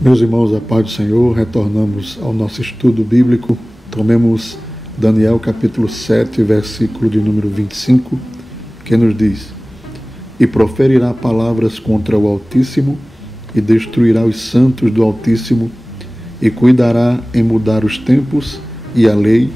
Meus irmãos, a paz do Senhor, retornamos ao nosso estudo bíblico. Tomemos Daniel capítulo 7, versículo de número 25, que nos diz: E proferirá palavras contra o Altíssimo, e destruirá os santos do Altíssimo, e cuidará em mudar os tempos e a lei,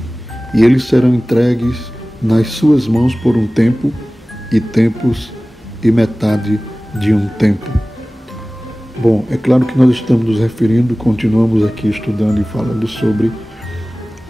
e eles serão entregues nas suas mãos por um tempo, e tempos e metade de um tempo Bom, é claro que nós estamos nos referindo, continuamos aqui estudando e falando sobre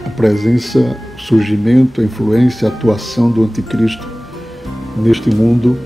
a presença, o surgimento, a influência, a atuação do anticristo neste mundo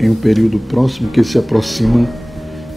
em um período próximo que se aproxima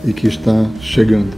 e que está chegando.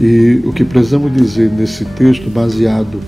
E o que precisamos dizer nesse texto, baseado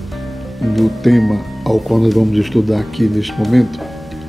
no tema ao qual nós vamos estudar aqui neste momento,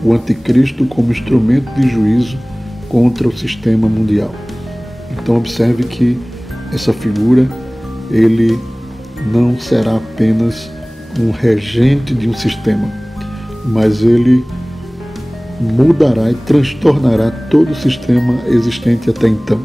o anticristo como instrumento de juízo contra o sistema mundial. Então observe que essa figura ele não será apenas um regente de um sistema, mas ele mudará e transtornará todo o sistema existente até então,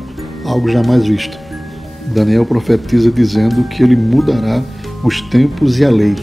algo jamais visto. Daniel profetiza dizendo que ele mudará os tempos e a lei.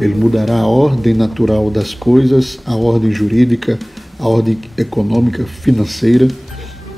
Ele mudará a ordem natural das coisas, a ordem jurídica, a ordem econômica, financeira.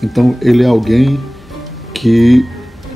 Então, ele é alguém que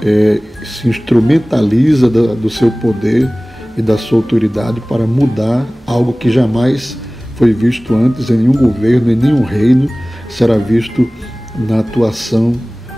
é, se instrumentaliza da, do seu poder e da sua autoridade para mudar algo que jamais foi visto antes em nenhum governo, em nenhum reino, será visto na atuação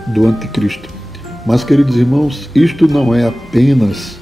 do anticristo. Mas, queridos irmãos, isto não é apenas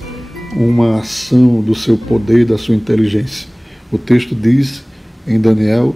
uma ação do seu poder e da sua inteligência. O texto diz em Daniel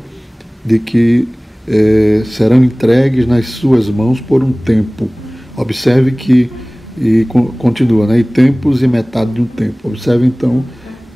de que é, serão entregues nas suas mãos por um tempo Observe que, e continua, né? e tempos e metade de um tempo. Observe então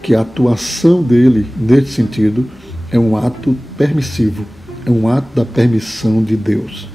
que a atuação dele, nesse sentido, é um ato permissivo, é um ato da permissão de Deus.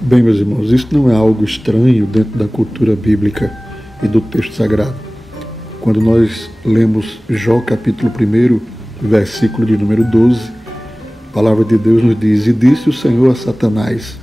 Bem, meus irmãos, isso não é algo estranho dentro da cultura bíblica e do texto sagrado. Quando nós lemos Jó capítulo 1, versículo de número 12, a palavra de Deus nos diz: E disse o Senhor a Satanás: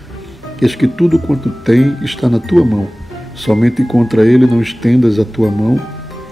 Eis que tudo quanto tem está na tua mão. Somente contra ele não estendas a tua mão.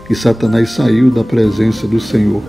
E Satanás saiu da presença do Senhor.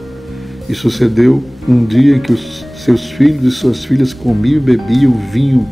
E sucedeu um dia em que os seus filhos e suas filhas comiam e bebiam vinho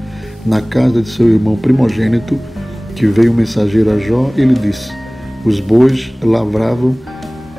na casa de seu irmão primogênito, que veio o mensageiro a Jó, ele disse: Os bois lavravam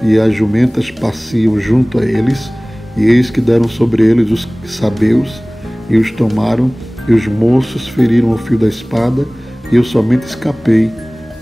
e as jumentas passiam junto a eles, e eis que deram sobre eles os sabeus e os tomaram e os moços feriram o fio da espada, e eu somente escapei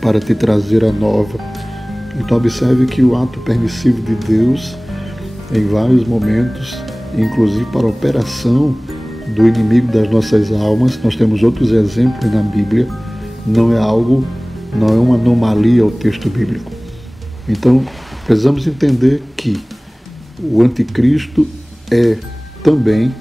para te trazer a nova. Então observe que o ato permissivo de Deus, em vários momentos, inclusive para a operação do inimigo das nossas almas, nós temos outros exemplos na Bíblia, não é algo, não é uma anomalia ao texto bíblico. Então, precisamos entender que o anticristo é também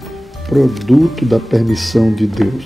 produto da permissão de Deus.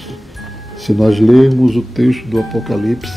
Se nós lermos o texto do Apocalipse,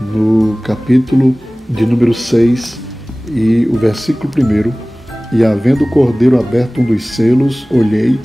no capítulo de número 6 e o versículo 1, e havendo o cordeiro aberto um dos selos, olhei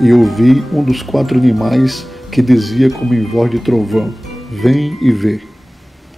e ouvi um dos quatro animais que dizia como em voz de trovão: Vem e vê.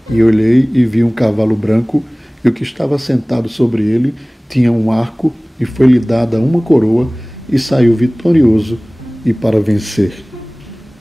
E olhei e vi um cavalo branco, e o que estava sentado sobre ele tinha um arco, e foi-lhe dada uma coroa, e saiu vitorioso e para vencer.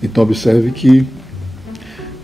Então, observe que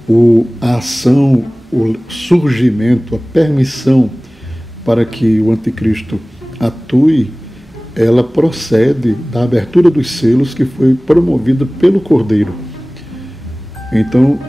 o, a ação, o surgimento, a permissão para que o anticristo atue, ela procede da abertura dos selos que foi promovida pelo Cordeiro. Então,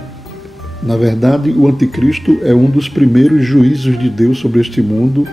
na verdade, o anticristo é um dos primeiros juízos de Deus sobre este mundo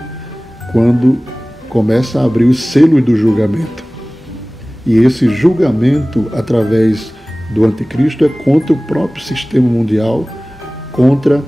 quando começa a abrir os selos do julgamento. E esse julgamento através do anticristo é contra o próprio sistema mundial, contra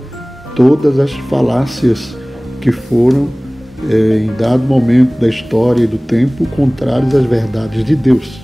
todas as falácias que foram, é, em dado momento da história e do tempo, contrárias às verdades de Deus.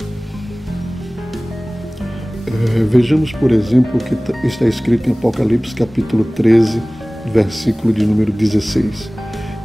É, vejamos, por exemplo, o que tá, está escrito em Apocalipse capítulo 13, versículo de número 16.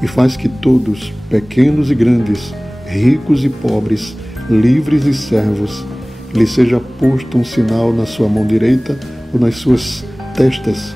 E faz que todos, pequenos e grandes, ricos e pobres, livres e servos, lhe seja posto um sinal na sua mão direita ou nas suas testas,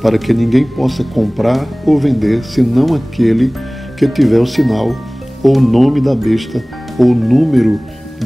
para que ninguém possa comprar ou vender senão aquele que tiver o sinal ou o nome da besta ou o número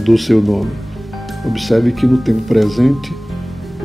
do seu nome. Observe que no tempo presente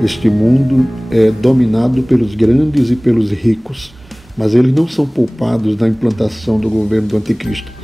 este mundo é dominado pelos grandes e pelos ricos, mas eles não são poupados da implantação do governo do anticristo.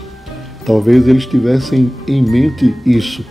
Talvez eles tivessem em mente isso,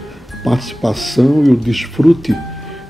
participação e o desfrute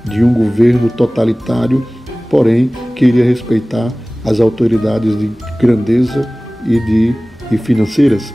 de um governo totalitário, porém queria respeitar as autoridades de grandeza e de e financeiras.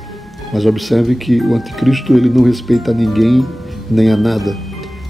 Mas observe que o anticristo ele não respeita ninguém nem a nada.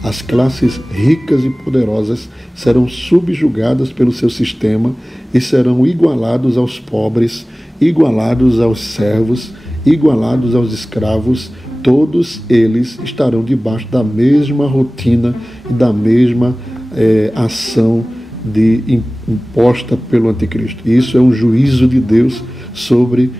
As classes ricas e poderosas serão subjugadas pelo seu sistema e serão igualados aos pobres, igualados aos servos, igualados aos escravos. Todos eles estarão debaixo da mesma rotina e da mesma é, ação de, imposta pelo anticristo. Isso é um juízo de Deus sobre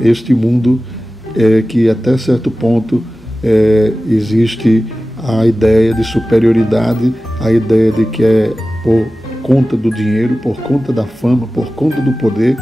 este mundo é, que até certo ponto é, existe a ideia de superioridade, a ideia de que é por conta do dinheiro, por conta da fama, por conta do poder,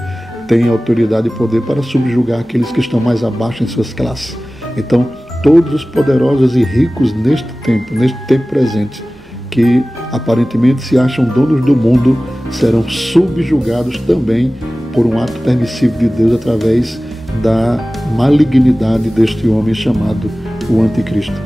tem autoridade e poder para subjugar aqueles que estão mais abaixo em suas classes. Então, todos os poderosos e ricos neste tempo, neste tempo presente, que aparentemente se acham donos do mundo, serão subjugados também por um ato permissivo de Deus através da malignidade deste homem chamado o Anticristo.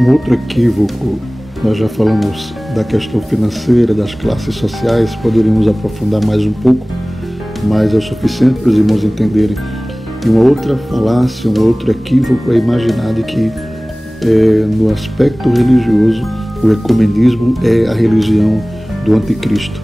Um outro equívoco, nós já falamos da questão financeira, das classes sociais, poderíamos aprofundar mais um pouco, mas é o suficiente para os irmãos entenderem. E uma outra falácia, um outro equívoco é imaginar de que é, no aspecto religioso o ecumenismo é a religião do anticristo.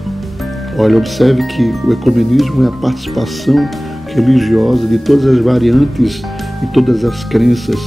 Olha, observe que o ecumenismo é a participação religiosa de todas as variantes e todas as crenças,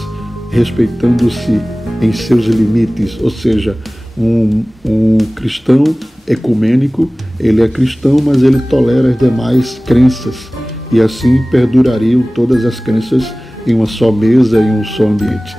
respeitando-se em seus limites, ou seja, um, um cristão ecumênico, ele é cristão, mas ele tolera as demais crenças e assim perdurariam todas as crenças em uma só mesa, em um só ambiente.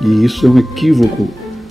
E isso é um equívoco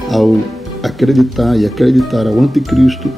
ao acreditar e acreditar ao anticristo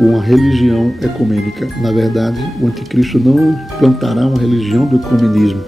uma religião ecumênica. Na verdade, o anticristo não implantará uma religião do ecumenismo,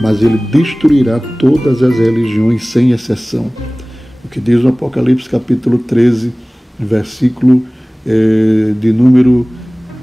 mas ele destruirá todas as religiões sem exceção. Que diz o Apocalipse capítulo 13, versículo eh, de número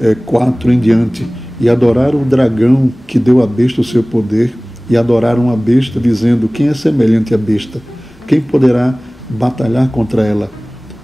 eh, 4 em diante. E adoraram o dragão que deu à besta o seu poder, e adoraram a besta, dizendo: Quem é semelhante à besta? Quem poderá batalhar contra ela?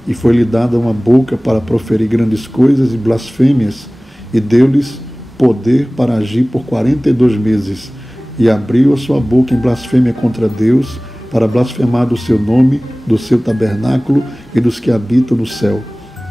e foi-lhe dada uma boca para proferir grandes coisas e blasfêmias, e deu-lhes poder para agir por quarenta e dois meses, e abriu a sua boca em blasfêmia contra Deus, para blasfemar do seu nome, do seu tabernáculo e dos que habitam no céu.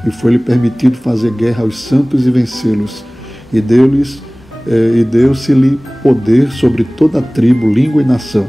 E foi-lhe permitido fazer guerra aos santos e vencê-los, e deu-lhes eh, e deu-se-lhe poder sobre toda a tribo, língua e nação,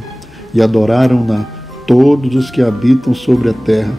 e adoraram-na todos os que habitam sobre a terra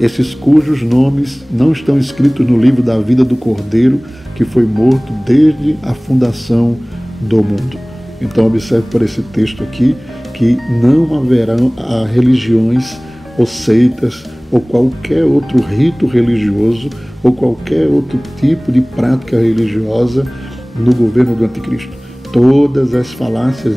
esses cujos nomes não estão escritos no livro da vida do Cordeiro, que foi morto desde a fundação do mundo. Então, observe por esse texto aqui que não haverão ah, religiões ou seitas ou qualquer outro rito religioso ou qualquer outro tipo de prática religiosa no governo do Anticristo. Todas as falácias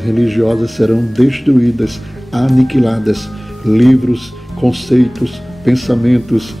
religiosas serão destruídas, aniquiladas. Livros, conceitos, pensamentos,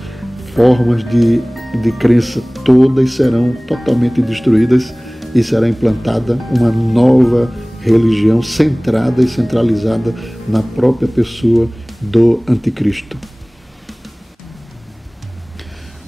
formas de, de crença, todas serão totalmente destruídas e será implantada uma nova religião centrada e centralizada na própria pessoa do anticristo.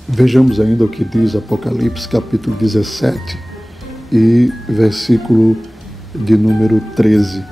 Vejamos ainda o que diz Apocalipse capítulo 17 e versículo de número 13.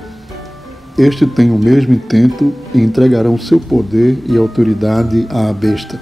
Este tem o mesmo intento e entregarão seu poder e autoridade à besta.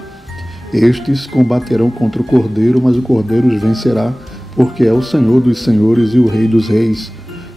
Estes combaterão contra o cordeiro, mas o cordeiro os vencerá, porque é o Senhor dos senhores e o Rei dos reis.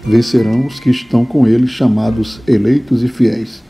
Vencerão os que estão com ele, chamados eleitos e fiéis.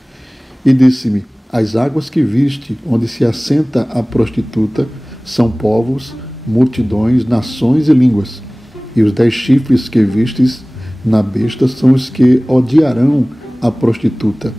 E disse-me: As águas que viste, onde se assenta a prostituta, são povos, multidões, nações e línguas. E os dez chifres que vistes na besta são os que odiarão a prostituta,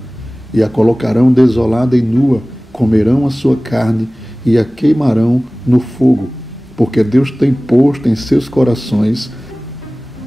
e a colocarão desolada e nua, comerão a sua carne e a queimarão no fogo. porque Deus tem posto em seus corações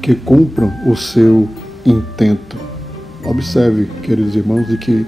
que cumpram o seu intento. Observe, queridos irmãos, de que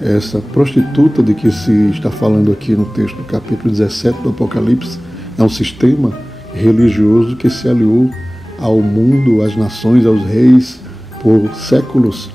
essa prostituta de que se está falando aqui no texto do capítulo 17 do Apocalipse é um sistema religioso que se aliou ao mundo, às nações, aos reis por séculos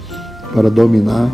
para dominar,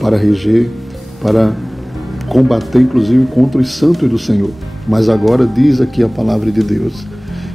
para reger, para combater inclusive contra os santos do Senhor. Mas agora diz aqui a palavra de Deus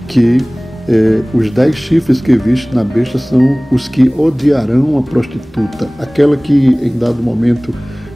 que eh, os dez chifres que viste na besta são os que odiarão a prostituta, aquela que em dado momento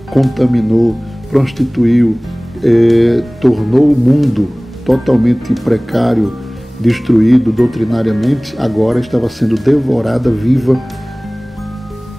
contaminou, prostituiu, eh, tornou o mundo totalmente precário, destruído doutrinariamente, agora estava sendo devorada viva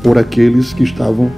por aqueles que estavam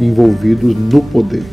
envolvidos no poder.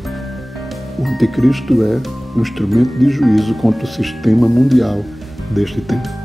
O anticristo é um instrumento de juízo contra o sistema mundial deste tempo.